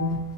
嗯